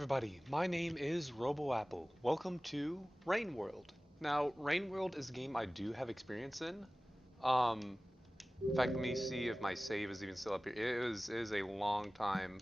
everybody, my name is RoboApple. Welcome to Rain World. Now, Rain World is a game I do have experience in. Um, in fact, let me see if my save is even still up here. It is, it is a long time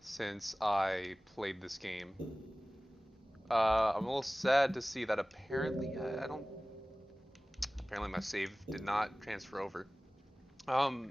since I played this game. Uh, I'm a little sad to see that apparently I, I don't. Apparently, my save did not transfer over. Um,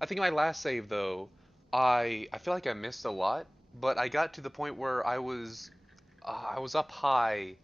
I think my last save though, I I feel like I missed a lot, but I got to the point where I was uh, I was up high.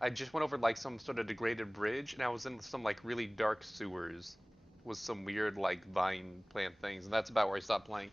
I just went over like some sort of degraded bridge, and I was in some like really dark sewers with some weird like vine plant things, and that's about where I stopped playing.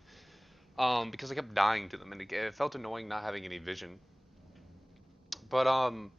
Um, because I kept dying to them, and it, it felt annoying not having any vision. But um,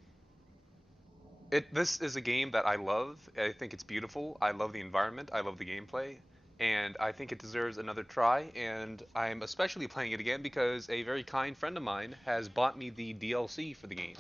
it this is a game that I love. I think it's beautiful. I love the environment. I love the gameplay, and I think it deserves another try. And I'm especially playing it again because a very kind friend of mine has bought me the DLC for the game,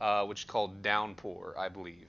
uh, which is called Downpour, I believe.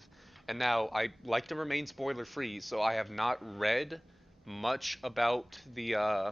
And now I like to remain spoiler free, so I have not read much about the uh,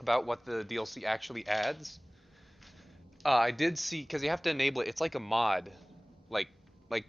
about what the DLC actually adds. Uh, I did see because you have to enable it. It's like a mod, like like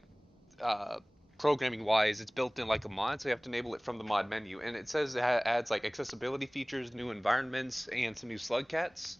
uh, programming wise, it's built in like a mod, so you have to enable it from the mod menu. And it says it adds like accessibility features, new environments, and some new slug cats.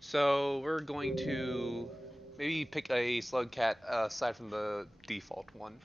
So we're going to maybe pick a slug cat uh, aside from the default one.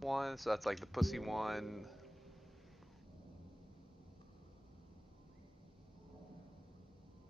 One, so that's like the pussy one.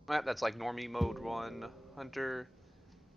That's like normie mode one. Hunter.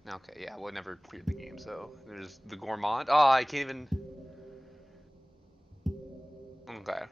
Okay, yeah, well, I never cleared the game, so there's the gourmand. Oh, I can't even. Okay.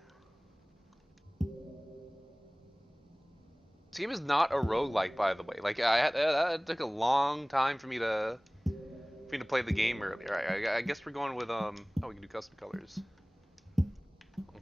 This game is not a roguelike, by the way. Like, I that took a long time for me to for me to play the game earlier. I, I guess we're going with um. Oh, we can do custom colors.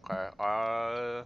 Okay. Uh.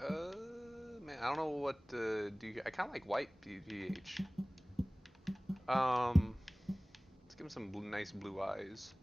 Uh, man, I don't know what to do. I kind of like white PVH. Um, let's give him some blue, nice blue eyes.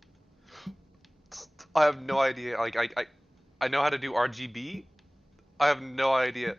I have no idea. Like, I, I, I know how to do RGB. I have no idea.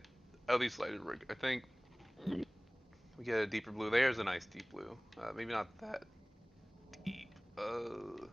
At least lighted rig. I think we get a deeper blue. There's a nice deep blue. Uh, maybe not that deep. Uh,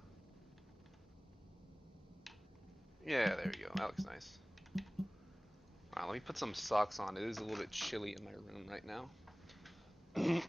yeah, there we go. That looks nice. Alright, let me put some socks on. It is a little bit chilly in my room right now.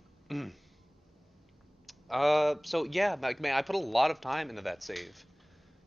uh, so yeah, like, man, I put a lot of time into that save.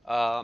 Uh,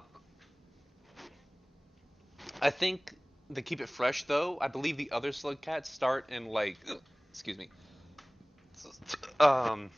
I think to keep it fresh, though, I believe the other slug cats start in like, excuse me. Um,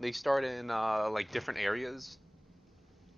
they start in uh, like different areas,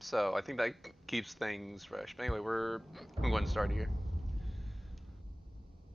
so I think that keeps things fresh. But anyway, we're I'm going to start here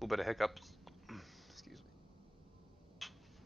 little bit of hiccups. Excuse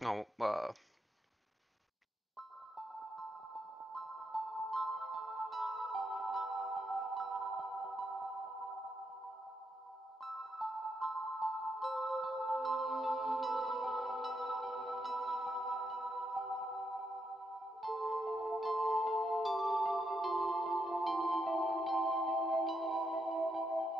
me. Oh, uh,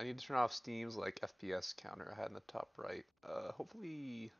I need to turn off Steam's like FPS counter I had in the top right. Uh, hopefully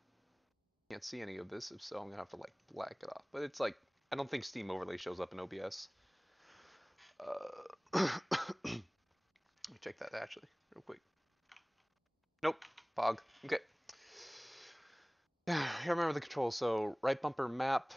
can't see any of this. If so, I'm gonna have to like black it off. But it's like I don't think Steam overlay shows up in OBS. Uh, let me check that actually, real quick. Nope, Pog. Okay. Yeah, I remember the controls. So right bumper map,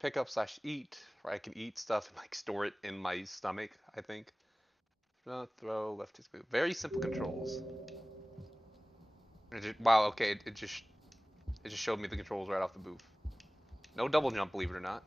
pick up slash eat, where I can eat stuff and like store it in my stomach. I think. Throw, throw, left is move. Very simple controls. Just, wow. Okay, it, it just it just showed me the controls right off the booth. No double jump, believe it or not.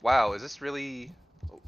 Wow, is this really... Oh.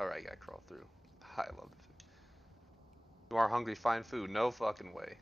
Alright, gotta crawl through. I love food. You are hungry, find food. No fucking way.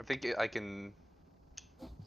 I think I can...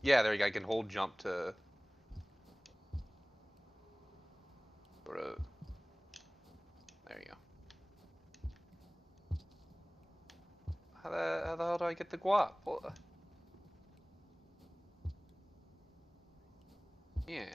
Yeah, there you go. I can hold jump to... Sort of... There you go. How the, how the hell do I get the guap? What? Yeah.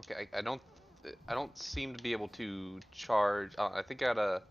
Okay, I, I don't, I don't seem to be able to charge. Uh, I think I gotta.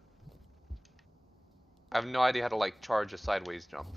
I have no idea how to like charge a sideways jump.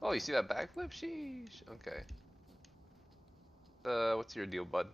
Oh, you see that backflip? Sheesh. Okay. Uh, what's your deal, bud?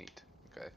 Neat. Okay.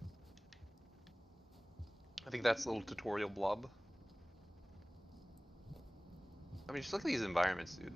I think that's a little tutorial blob. I mean, just look at these environments, dude.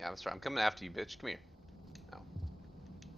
Yeah, I'm sorry. I'm coming after you, bitch. Come here. No.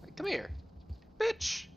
Hey, come here. Bitch!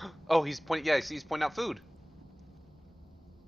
Oh, he's pointing. Yeah, I see he's pointing out food.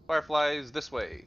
Fireflies this way.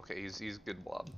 Okay, he's he's good blob.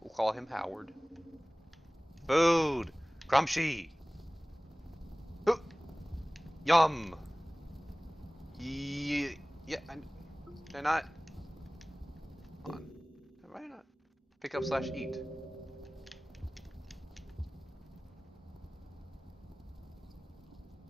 We'll call him Howard. Food! Crumpshy! Yum! Yeah, yeah, I'm, they're not... Hold on. I not? Pick up slash eat.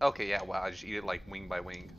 Okay, yeah, wow, I just eat it like wing by wing.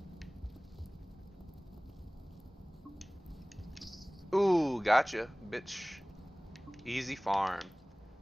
Ooh, gotcha, bitch. Easy farm.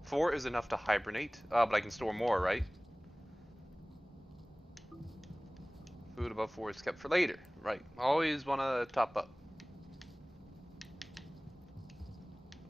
Four is enough to hibernate, uh, but I can store more, right? Food above four is kept for later, right? Always want to top up.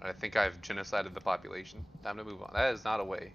I think I've genocided the population. Time to move on. That is not a way.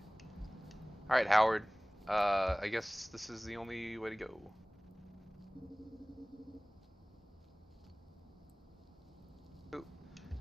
Alright, Howard. Uh, I guess this is the only way to go.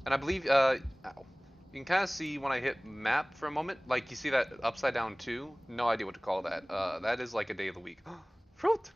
And I believe, uh, ow. You can kind of see when I hit map for a moment, like you see that upside down 2? No idea what to call that. Uh, that is like a day of the week. Fruit!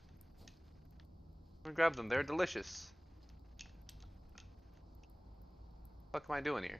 I'm gonna grab them, they're delicious. What am I doing here?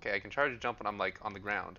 Okay, I can charge a jump when I'm like on the ground.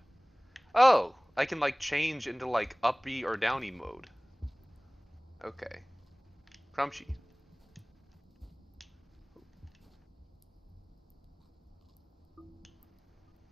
Oh, I can like change into like uppy or down E mode. Okay. Crumpshy.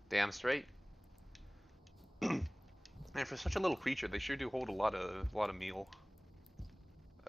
Damn straight. and for such a little creature, they sure do hold a lot of a lot of meal.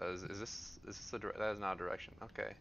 Uh, is, is, this is this a that is not a direction? Okay.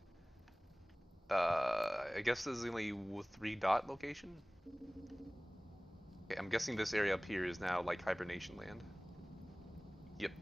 Uh, I guess this is the only three dot location. Okay, I'm guessing this area up here is now like hibernation land. Yep.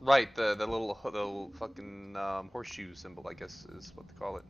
Right, the the little the little fucking um, horseshoe symbol, I guess, is what they call it.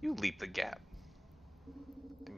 You leap the gap.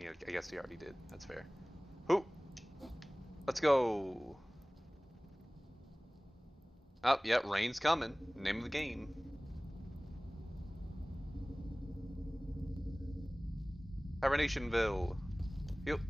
I mean, I guess he already did. That's fair. Who? Let's go. Oh, yeah, rain's coming. Name of the game. Hibernationville. Yep.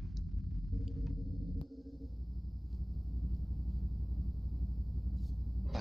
I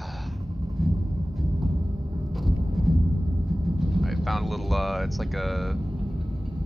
found a little, uh, it's like a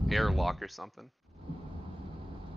airlock or something.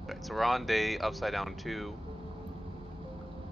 Alright, so we're on day upside down two.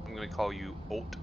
I'm gonna call you Oat.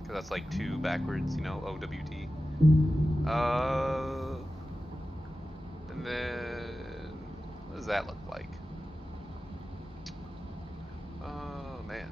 Because that's like two backwards, you know, O-W-T. Uh, and then, what does that look like? Oh, man.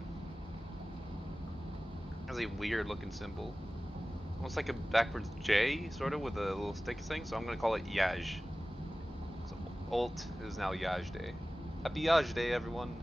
has a weird looking symbol. Almost like a backwards J, sort of, with a little stick thing, so I'm gonna call it Yaj. So Alt is now Yaj Day. Happy Yaj Day, everyone!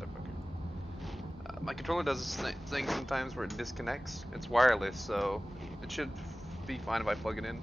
Uh, my controller does this thing sometimes where it disconnects. It's wireless, so it should be fine if I plug it in.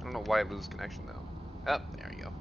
I don't know why it loses connection though. Up, oh, there you go.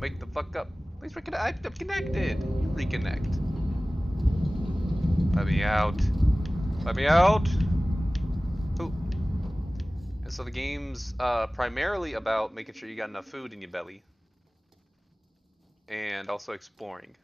Wake the fuck up. Please reconnect. I'm connected. You reconnect. Let me out. Let me out. And so the game's uh, primarily about making sure you got enough food in your belly. And also exploring.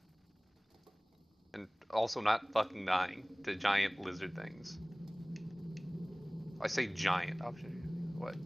And also not fucking dying to giant lizard things. I say giant object. What?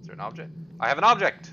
Is there an object? I have an object!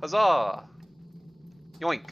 Huzzah! Yoink!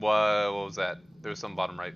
What, what was that? There was some bottom right.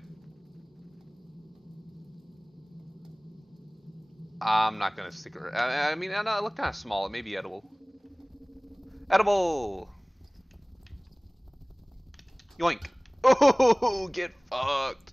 I'm not gonna stick around. I, I mean, I know it looked kind of small. It may be edible. Edible! Yoink! Oh, get fucked!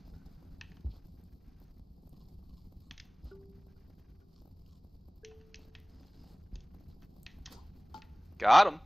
Got him.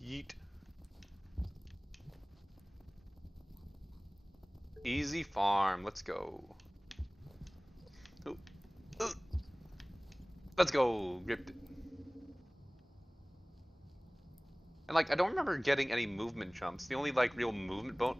Yeet. Easy farm. Let's go. Let's go. Gripped it. And like, I don't remember getting any movement jumps. The only like real movement bone.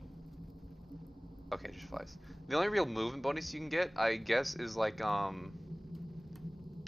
Okay, just flies. The only real movement bonus you can get, I guess, is like um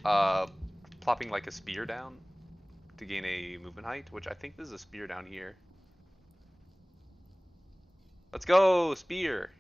uh plopping like a spear down to gain a movement height, which I think this is a spear down here. Let's go, spear.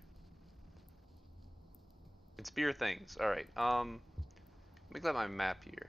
Can spear things. All right. Um, let me grab my map here.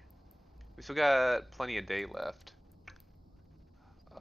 We still got plenty of day left.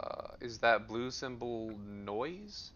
Uh, is that blue symbol noise?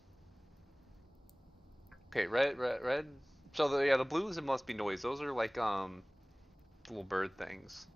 Okay, red, red, red. So the, yeah, the blues it must be noise. Those are like um little bird things.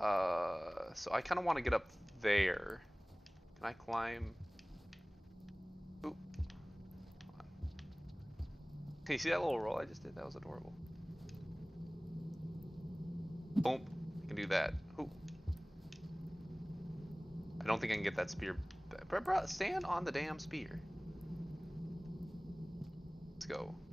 Uh, so I kind of want to get up there. Can I climb? See that little roll I just did? That was adorable. Boom. I can do that. Ooh. I don't think I can get that spear. Stand on the damn spear Let's go.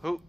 Who?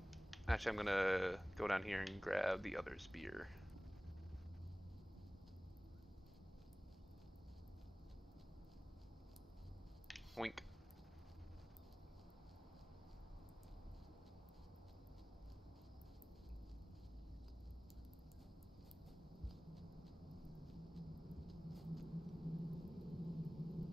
Actually, I'm gonna go down here and grab the other spear. Wink.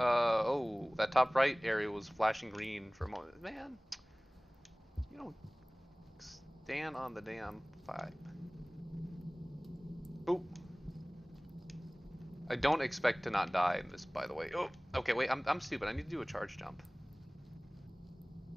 Uh, oh, that top right area was flashing green for a moment. Man, you don't stand on the damn pipe. Oop. I don't expect to not die in this, by the way. Oh, okay, wait, I'm, I'm stupid. I need to do a charge jump.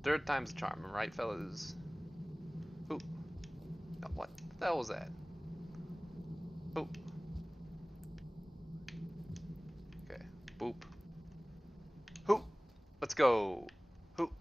Third time's a charm, right, fellas? Oh, what the hell was that? Oh. Okay, boop. Let's go. Who?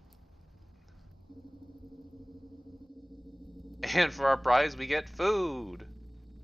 And for our prize, we get food.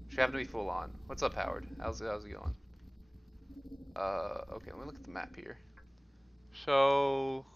Should have to be full on. What's up, Howard? How's it, how's it going? Uh, okay, let me look at the map here. So,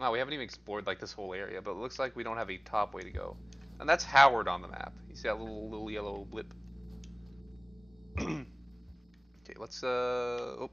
no, we haven't even explored like this whole area, but it looks like we don't have a top way to go. And that's Howard on the map. You see that little little yellow blip? okay, let's uh, oh,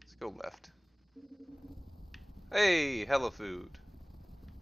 let's go left. Hey, hello food.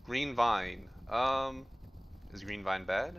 Green vine. Um, is green vine bad?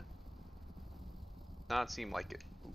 Not seem like it. In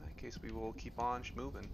that case, we will keep on moving.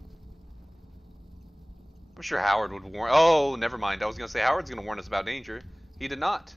I'm sure Howard would warn. Oh, never mind. I was gonna say Howard's gonna warn us about danger. He did not.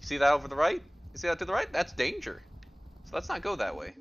You see that over the right? You see that to the right? That's danger. So let's not go that way.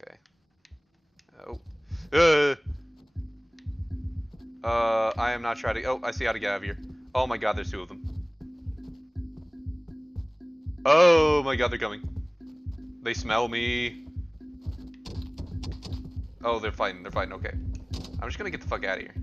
Okay. Oh. Uh. Uh, I am not trying to. Oh, I see how to get out of here. Oh my god, there's two of them. Oh my god, they're coming. They smell me. Oh, they're fighting. They're fighting. Okay. I'm just gonna get the fuck out of here.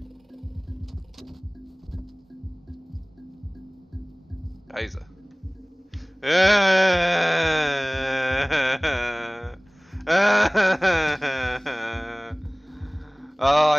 Isa.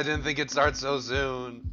Didn't think it'd start so soon.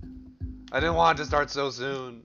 I didn't want it to start so soon.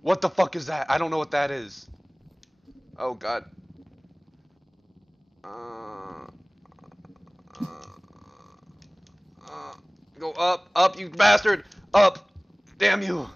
What the fuck is that? I don't know what that is. Oh god. Uh, uh, uh, go up, up, you bastard! Up! Damn you!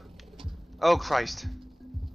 Oh Christ.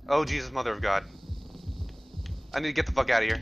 Oh Jesus, Mother of God. I need to get the fuck out of here.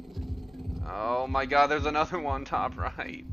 Oh my god, there's another one top right.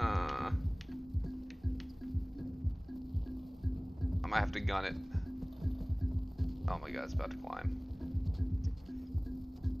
Uh, I might have to gun it. Oh my god, it's about to climb.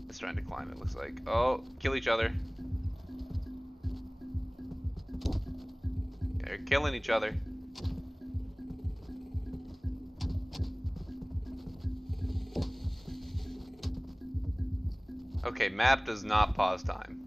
It's trying to climb, it looks like. Oh, kill each other. They're killing each other. Okay, map does not pause time.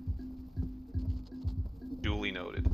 Duly noted.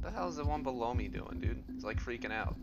What the hell is the one below me doing, dude? It's like freaking out.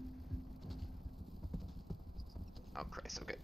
Oh, Christ, okay.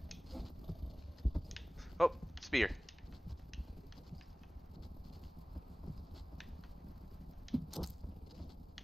Oh, spear.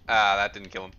Ah, that didn't kill him.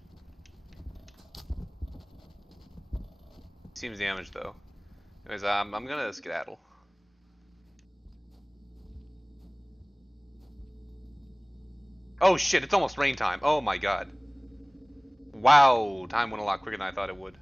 Seems damaged, though. Anyways, um, I'm gonna skedaddle. Oh shit, it's almost rain time. Oh my god. Wow, time went a lot quicker than I thought it would.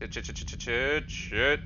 Shit, shit, shit, shit, shit, shit.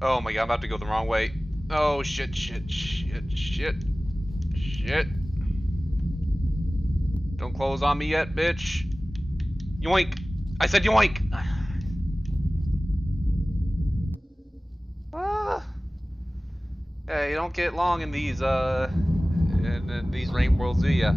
Oh my god, I'm about to go the wrong way. Oh shit, shit, shit, shit, shit. Don't close on me yet, bitch. Yoink. I said yoink. Ah. Yeah, you don't get long in these, uh, in, in these rain worlds, do ya?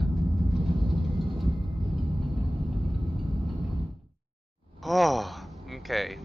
Oh, okay.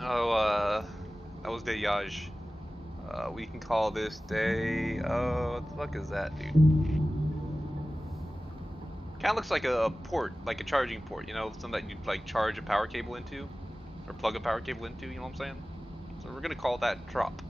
Oh, uh, that was day Yaj. Uh, we can call this day, uh, what the fuck is that, dude? Kind of looks like a port, like a charging port, you know, something that you'd like charge a power cable into, or plug a power cable into, you know what I'm saying? So we're gonna call that drop.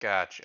Gotcha.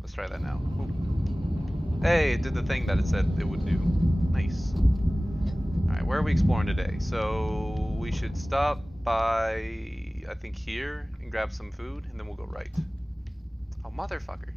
Let's try that now. Ooh. Hey, it did the thing that it said it would do. Nice. Alright, where are we exploring today? So, we should stop by, I think here, and grab some food, and then we'll go right. Oh, motherfucker.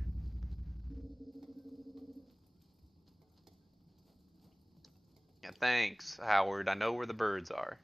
Yeah, thanks, Howard. I know where the birds are.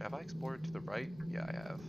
Have I explored to the right? Yeah, I have.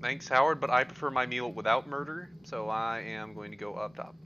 Thanks, Howard, but I prefer my meal without murder, so I am going to go up top.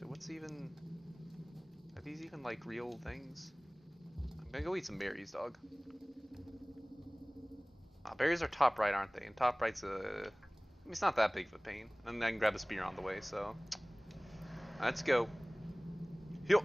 So what's even... These even, like, real things? I'm gonna go eat some berries, dog. Uh, berries are top right, aren't they? And top right's a... I mean, it's not that big of a pain. And I can grab a spear on the way, so... Let's go. Heal!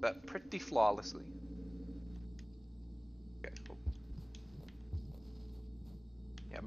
that pretty flawlessly.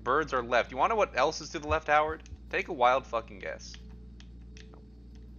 birds are left. You want to know what else is to the left, Howard? Take a wild fucking guess.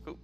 Who?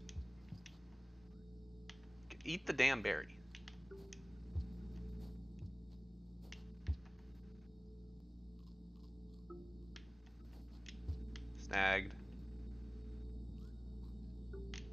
Eat the damn berry. Snagged.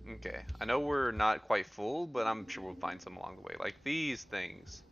Okay, I know we're not quite full, but I'm sure we'll find some along the way. Like these things.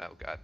Oh god.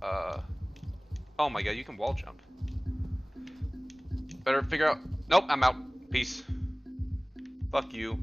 Uh, Oh my god, you can wall jump. Better figure out. Nope, I'm out. Peace. Fuck you.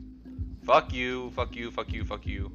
Fuck you. Fuck you. Fuck you. Fuck you.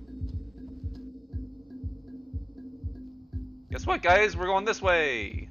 Guess what, guys? We're going this way.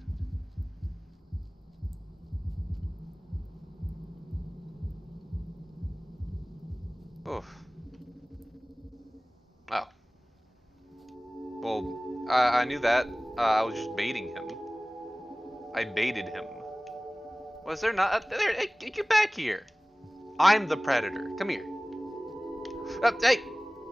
Oof. Oh. Well, I, I knew that. Uh, I was just baiting him. I baited him. Was there not? Uh, there, hey, get back here. I'm the predator. Come here. Uh, hey.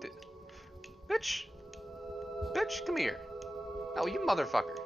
D bitch. Bitch, come here. Oh, you motherfucker.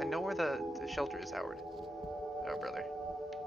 I know where the, the shelter is, Howard. Oh, brother.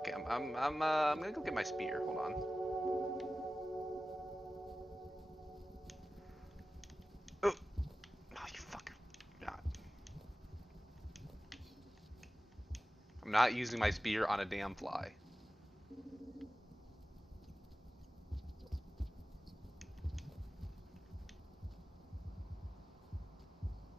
Okay, I'm I'm I'm, uh, I'm gonna go get my spear. Hold on. I'm not using my spear on a damn fly.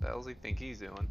The hell's he think he's doing?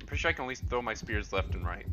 I'm pretty sure I can at least throw my spears left and right.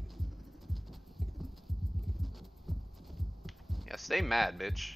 Yeah, stay mad, bitch.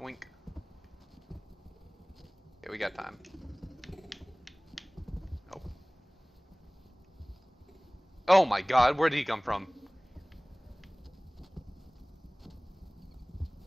Wink. Okay, we got time. Oh. Oh my god, where did he come from?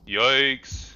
Yikes.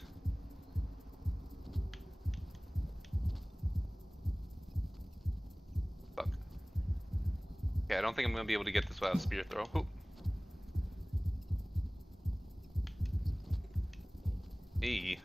Fuck. Okay, I don't think I'm gonna be able to get this without a spear throw. Ooh. E.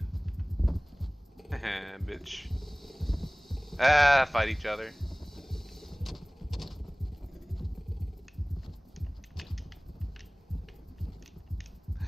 Bitch. Ah, fight each other.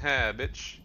Ha, bitch.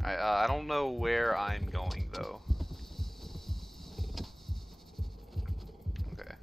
I, uh, I don't know where I'm going, though. Okay.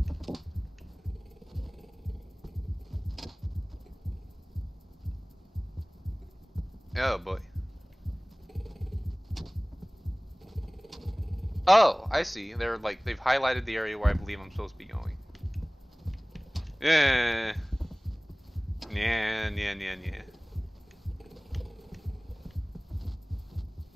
Oh, boy. Oh, I see. They're like they've highlighted the area where I believe I'm supposed to be going. Yeah. Yeah, yeah, yeah, yeah.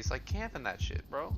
These like camping that shit, bro?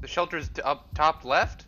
The shelter's up top left?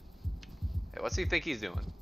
Hey, what's he think he's doing?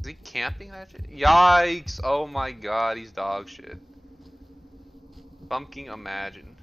Is he camping that shit? Yikes! Oh my god, he's dog shit. Bumpking imagine.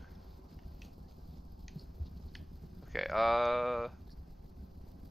Okay, uh...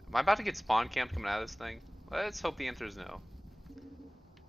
Am I about to get spawn camped coming out of this thing? Let's hope the answer is no.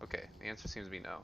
Okay, the answer seems to be no.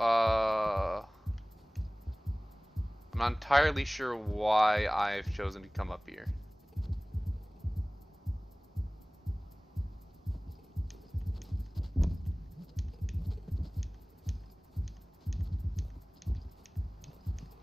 Uh... I'm not entirely sure why I've chosen to come up here.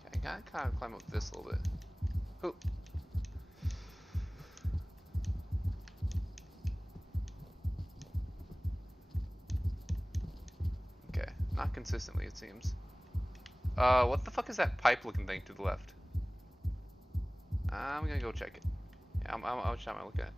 Okay, I gotta kind of climb up this a little bit. Ooh. Not consistently it seems. Uh, what the fuck is that pipe looking thing to the left? I'm gonna go check it. Yeah, I'm, I'm, I'm, I'm looking at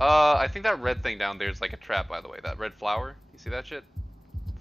Uh, I think that red thing down there is like a trap, by the way. That red flower. You see that shit?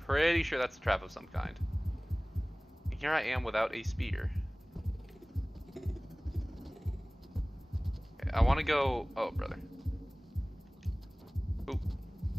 Pretty sure that's a trap of some kind. And Here I am without a spear. Okay, I want to go... Oh, brother. Ooh.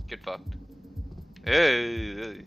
Get fucked. Hey.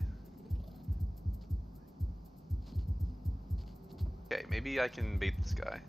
Okay, maybe I can bait this guy.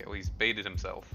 At least baited himself.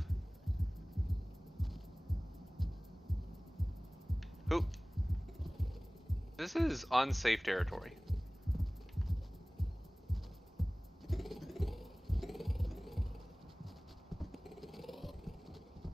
Who? This is unsafe territory.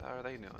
How are they doing?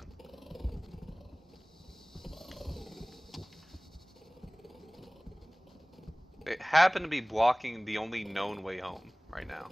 They happen to be blocking the only known way home right now.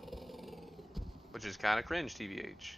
Which is kind of cringe, TVH.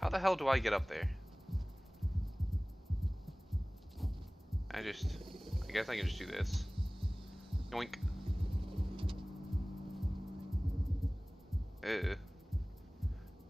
How the hell do I get up there? I just... I guess I can just do this. Yoink. Ew.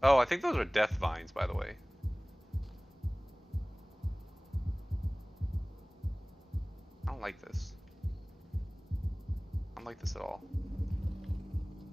Oh, I think those are death vines, by the way. Don't like this at all.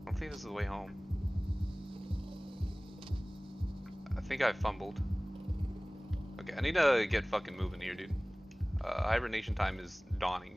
I don't think this is the way home. I think I fumbled. Okay, I need to get fucking moving here, dude. Uh, hibernation time is dawning.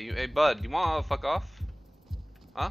Hey, you, hey, bud, you wanna fuck off? Huh?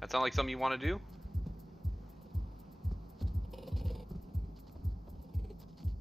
That sound like something you wanna do?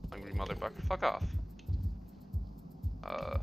Hungry motherfucker, fuck off. Uh,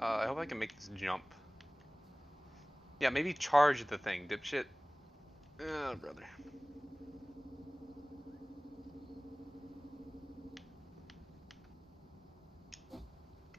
Uh, I hope I can make this jump. Yeah, maybe charge the thing, dipshit. Oh, brother.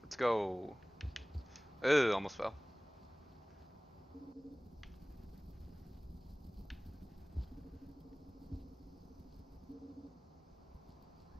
Let's go. Ugh, almost fell.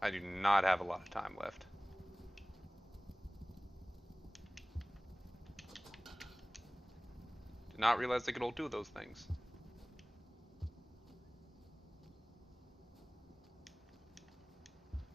I do not have a lot of time left. Not realize they could all do those things.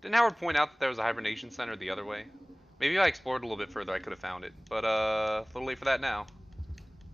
Didn't Howard point out that there was a hibernation center the other way? Maybe if I explored a little bit further, I could have found it. But, uh, a little late for that now.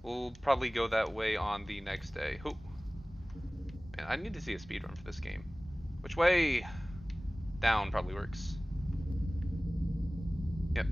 We'll probably go that way on the next day. Who? Man, I need to see a speedrun for this game. Which way? Down probably works. Yep.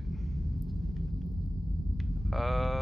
Uh,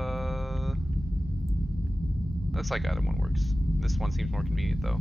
looks like either one works. This one seems more convenient though.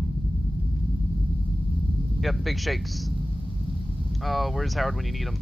Yep, big shakes. Oh, where's Howard when you need him?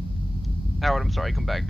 Howard, I'm sorry, come back.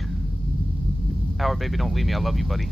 Howard, baby, don't leave me. I love you, buddy.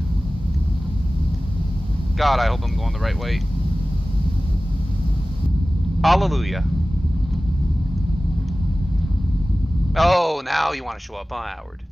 God, I hope I'm going the right way. Hallelujah. Oh, now you want to show up, huh, Howard?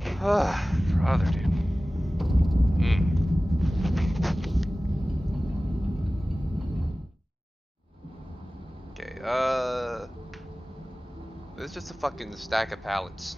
Brother, dude. Mm. Okay, uh... It's just a fucking stack of pallets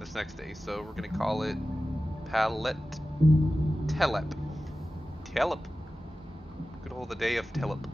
this next day, so we're gonna call it Pallet Telep. Telep. Good old the day of Telep.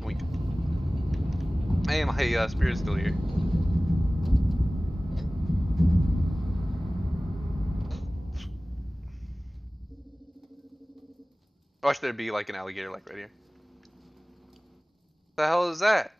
Wink. Hey, my uh, spirit's still here. Watch there be like an alligator like right here. The hell is that?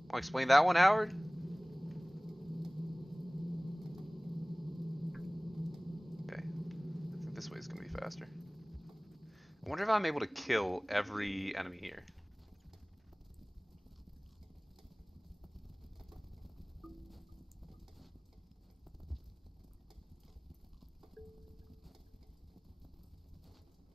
Want to explain that one, Howard? Okay. I think this way is going to be faster. I wonder if I'm able to kill every enemy here.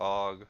Og.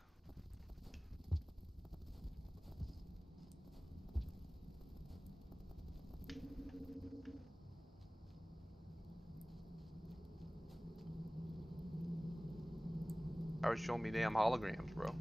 I was showing me damn holograms, bro.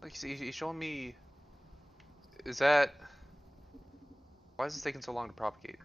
Like, see, he's showing me... Is that... Why is this taking so long to propagate?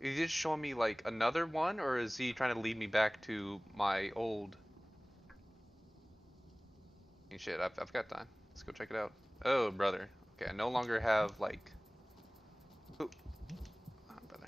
Is he just showing me like another one, or is he trying to lead me back to my old? Shit, I've, I've got time. Let's go check it out. Oh, brother. Okay, I no longer have like. Ooh. Oh, brother.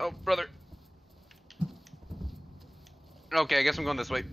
Oh, brother. Okay, I guess I'm going this way.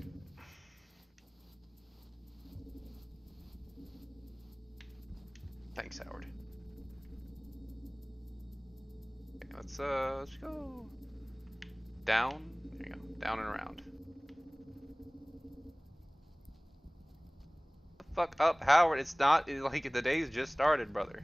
Howard. It's not like the day's just started, brother.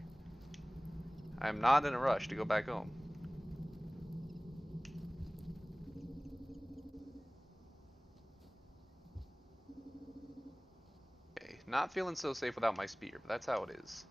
I'm not in a rush to go back home. Okay, not feeling so safe without my spear, but that's how it is.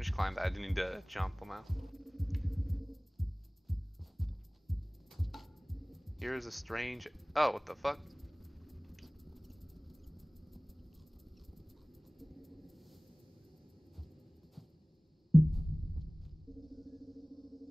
I just that. I didn't need to jump them out. Here's a strange. Oh, what the fuck?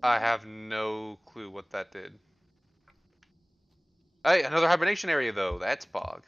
I have no clue what that did. Hey, another hibernation area though. That's bog.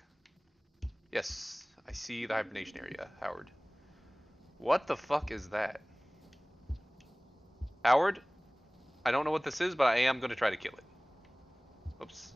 Yes, I see the hibernation area, Howard. What the fuck is that? Howard? I don't know what this is, but I am going to try to kill it. Oops.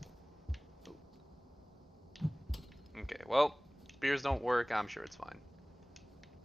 Okay, well, spears don't work. I'm sure it's fine.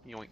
Yoink.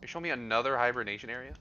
You show me another hibernation area?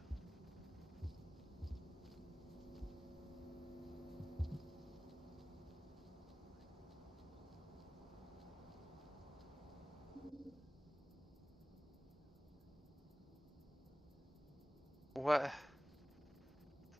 What?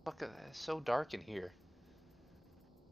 Fuck, it's so dark in here.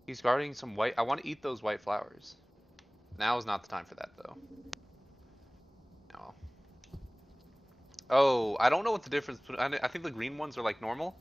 He's guarding some white. I want to eat those white flowers. Now is not the time for that, though. No. Oh, I don't know what the difference. I, I think the green ones are like normal.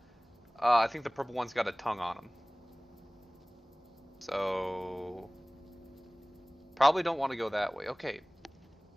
Uh, I think the purple ones got a tongue on them. So probably don't want to go that way. Okay,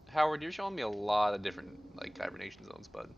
Howard, you're showing me a lot of different like hibernation zones, bud.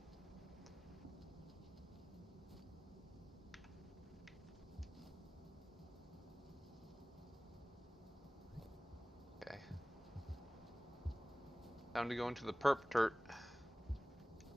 Time to go into the perp turt.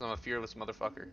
I'm a fearless motherfucker.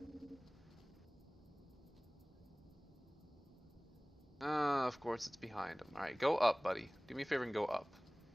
Uh, of course it's behind him. Alright, go up, buddy. Do me a favor and go up.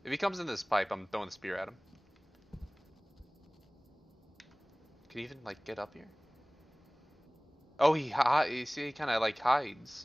If he comes in this pipe, I'm throwing the spear at him. Can he even, like, get up here? Oh, he, hi see, he kind of, like, hides.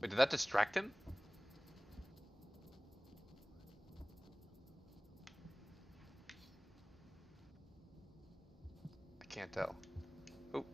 Wait, did that distract him? I can't tell. Oh.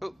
Oh.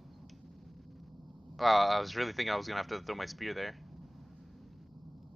Wow, I was really thinking I was gonna have to throw my spear there.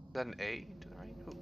Is that an A to the right? Oh.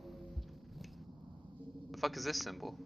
The fuck is this symbol?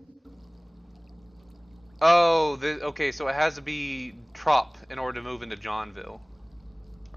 Oh, the, okay, so it has to be Trop in order to move into Johnville.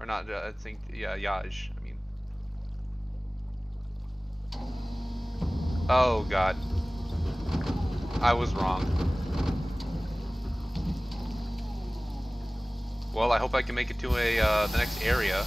Or not, uh, I think, yeah, Yaj, I mean. Oh, God. I was wrong. Well, I hope I can make it to a, uh, the next area.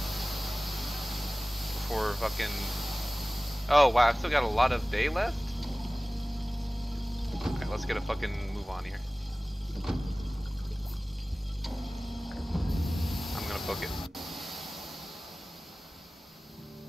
Before fucking... Oh, wow, I've still got a lot of day left? Okay, let's get a fucking book it.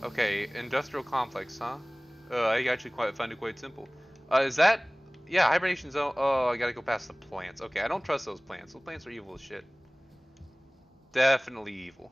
Okay, industrial complex, huh? Uh, I actually quite find it quite simple. Uh, is that Yeah, hibernation zone. Oh, I gotta go past the plants. Okay, I don't trust those plants. Those plants are evil as shit. Definitely evil.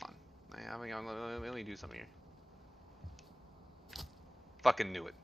Hold on. Let me do something here. Fucking knew it.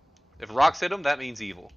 If rocks hit him, that means evil.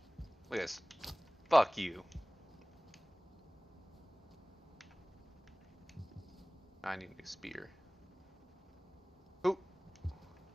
Look at this. Fuck you. I need a new spear. Ooh.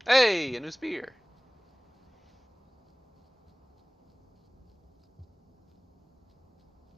Hey, a new spear.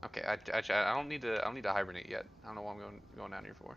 Okay, I, actually, I don't need to. I don't need to hibernate yet. I don't know what I'm going going down here for.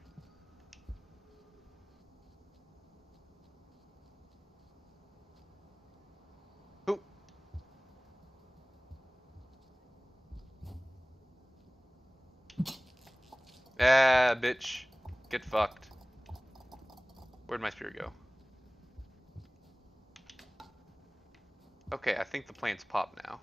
Ah, bitch. Get fucked. Where'd my spear go? Okay, I think the plants pop now.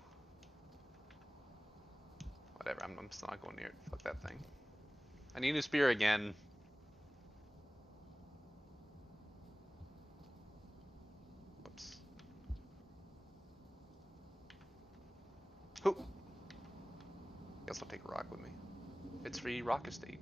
Whatever, I'm, I'm still not going near it. Fuck that thing. I need a spear again. Whoops. Who? Guess I'll take a rock with me. It's free rock estate.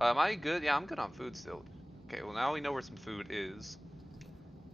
Am I good? Yeah, I'm good on food still. Okay, well now we know where some food is.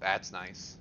That's nice.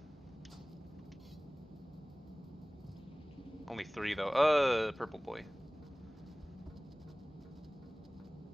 Only three though. Uh, purple boy.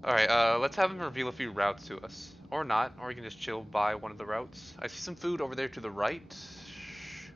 Alright, uh, let's have him reveal a few routes to us. Or not, or we can just chill by one of the routes. I see some food over there to the right.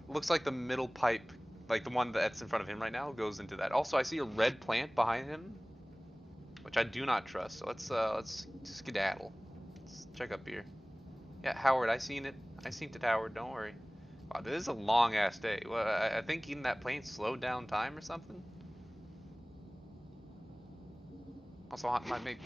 Looks like the middle pipe, like the one that's in front of him right now, goes into that. Also, I see a red plant behind him, which I do not trust. So let's, uh, let's skedaddle. Let's check up here. Yeah, Howard, I seen it. I seen it, Howard, don't worry. Wow, this is a long-ass day. Well, I, I think even that plane slowed down time or something. Also, I might make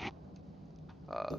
uh,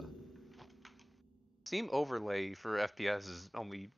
Steam overlay for FPS is only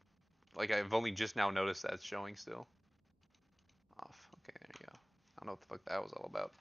like I've only just now noticed that it's showing still. Off. Okay, there you go. I don't know what the fuck that was all about.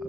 Uh,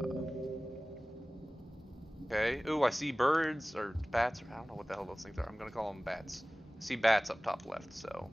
okay. Ooh, I see birds or bats. Or, I don't know what the hell those things are. I'm gonna call them bats. I see bats up top left. So,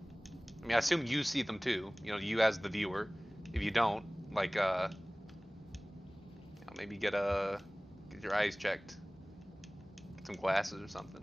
I mean, I assume you see them too. You know, you as the viewer. If you don't, like, uh, Maybe get a get your eyes checked. Get some glasses or something.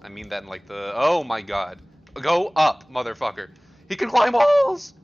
I mean that in like the oh my god. Go up, motherfucker. He can climb walls.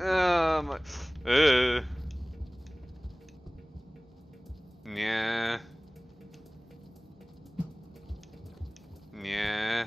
Um. Uh. Yeah. Yeah.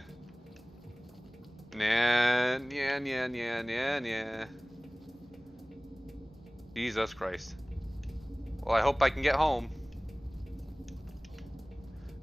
Yeah, yeah, yeah, yeah, yeah. Jesus Christ. Well, I hope I can get home.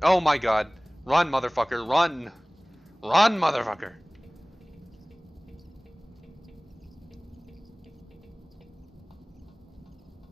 Oh my god. Run, motherfucker, run! Run, motherfucker!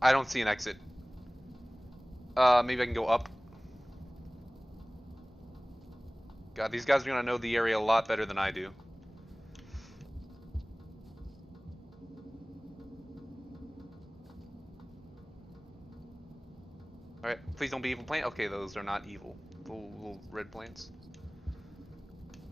I don't see an exit. Uh, maybe I can go up. God, these guys are gonna know the area a lot better than I do. Alright, please don't be evil plant. Okay, those are not evil. Little, little red plants.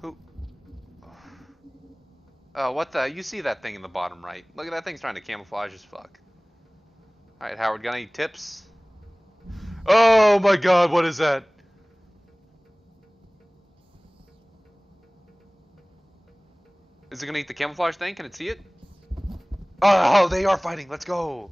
Who? Oh, what the? You see that thing in the bottom right. Look at that thing's trying to camouflage as fuck. Alright, Howard, got any tips? Oh my god, what is that? Is it gonna eat the camouflage thing? Can it see it? Oh, they are fighting. Let's go.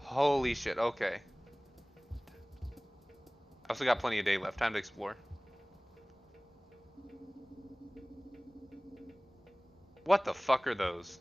Holy shit. Okay. I also got plenty of day left. Time to explore. What the fuck are those?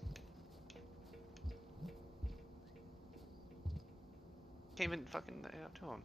Came in fucking up to him.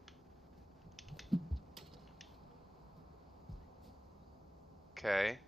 Okay.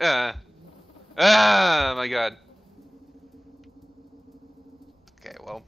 Uh. Ah, my god. Okay, well.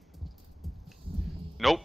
Nope.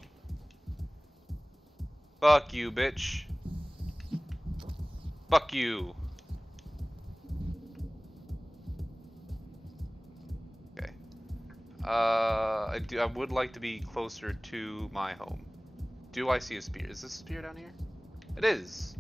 Fuck you, bitch. Fuck you. Uh, I do. I would like to be closer to my home. Do I see a spear? Is this a spear down here? It is.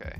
Okay.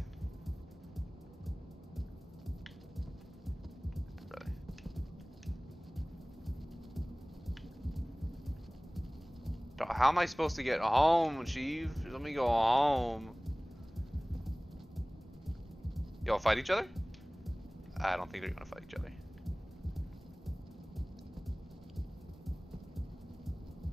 How am I supposed to get home, Chief? Let me go home. Y'all fight each other? I don't think they're gonna fight each other.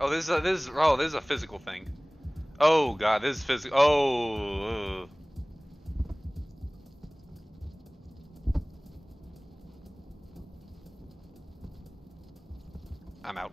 Oh, this is a, this is oh this is a physical thing. Oh god, this is physical. Oh. ugh. I'm out.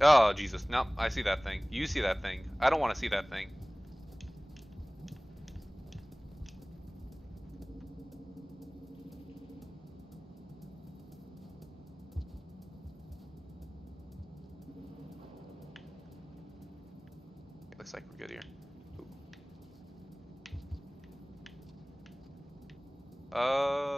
Oh Jesus, no, I see that thing. You see that thing. I don't want to see that thing.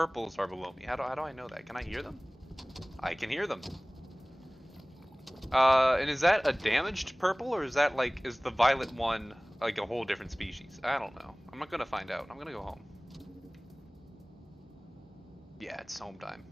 Purples are below me? How do, how do I know that? Can I hear them? I can hear them. Uh, and is that a damaged purple, or is that like, is the violet one like a whole different species? I don't know. I'm not gonna find out. I'm gonna go home. Yeah, it's home time.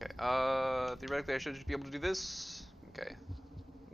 Okay, uh, theoretically I should just be able to do this. Okay.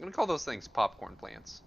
Gonna call those things popcorn plants.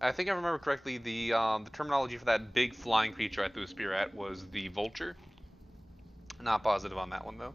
I think I remember correctly, the um, the terminology for that big flying creature I threw a spear at was the vulture. Not positive on that one though.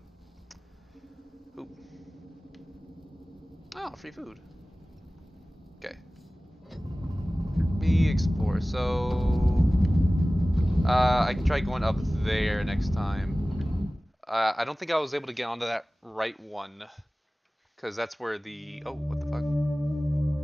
Ooh. Oh, free food. Okay. Me explore. So uh, I can try going up there next time. Uh, I don't think I was able to get onto that right one, because that's where the oh what the fuck?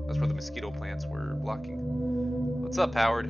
That's where the mosquito plants were blocking. What's up, Howard?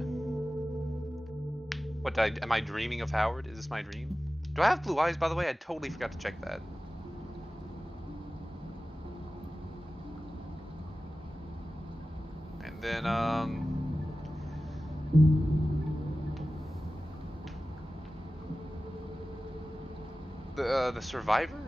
What, did I, am I dreaming of Howard? Is this my dream? Do I have blue eyes, by the way? I totally forgot to check that. And then, um... The, uh, the Survivor?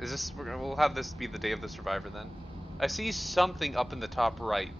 Is this, we're gonna, we'll have this be the day of the Survivor then. I see something up in the top right.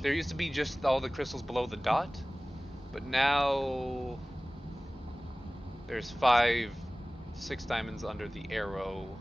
There used to be just all the crystals below the dot, but now there's five, six diamonds under the arrow.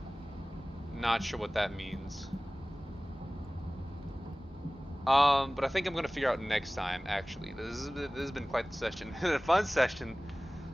Not sure what that means. Um, but I think I'm gonna figure out next time. Actually, this, is, this has been quite the session, a fun session,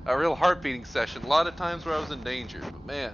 a real heart beating session. A lot of times where I was in danger, but man,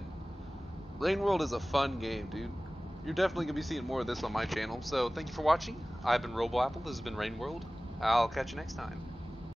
Rain World is a fun game, dude you're definitely going to be seeing more of this on my channel. So thank you for watching. I've been RoboApple. This has been Rain World. I'll catch you next time.